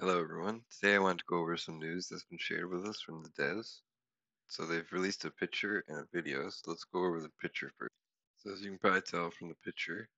Hello everyone. Today I want to go over some news that's been shared with us from the devs. So they've released a picture and a video, so let's go over the picture first. So as you can probably tell from the picture,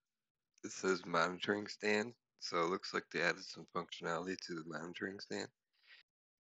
it says monitoring stand. So it looks like they added some functionality to the monitoring stand.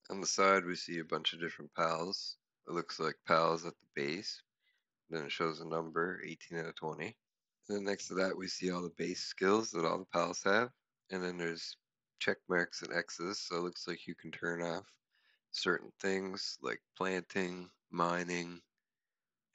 On the side we see a bunch of different pals. It looks like pals at the base. Then it shows a number, 18 out of 20. And then next to that we see all the base skills that all the pals have. And then there's check marks and X's, so it looks like you can turn off certain things like planting, mining,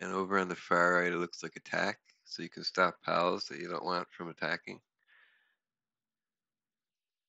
and over on the far right it looks like attack, so you can stop pals that you don't want from attacking.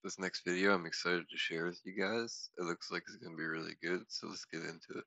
This next video I'm excited to share with you guys. It looks like it's going to be really good, so let's get into it.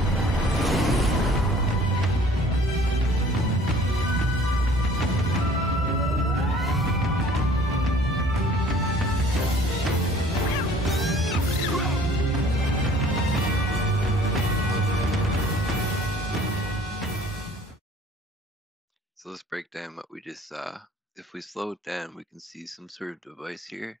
So let's break down what we just saw. If we slow it down, we can see some sort of device here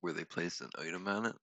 where they place an item on it.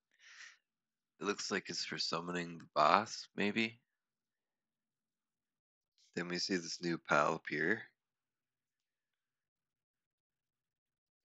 It looks like it's for summoning the boss, maybe. Then we see this new pal appear.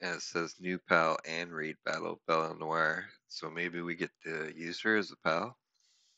And it says new pal and raid battle Bellanoir. So maybe we get to use her as a pal,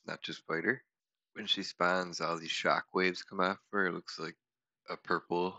not just fighter. When she spawns, all these shock waves come off her. It looks like a purple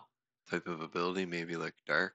type of ability, maybe like dark.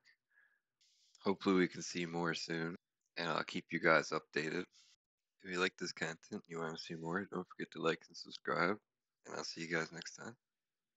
Hopefully we can see more soon, and I'll keep you guys updated. If you like this content, you want to see more, don't forget to like and subscribe, and I'll see you guys next time.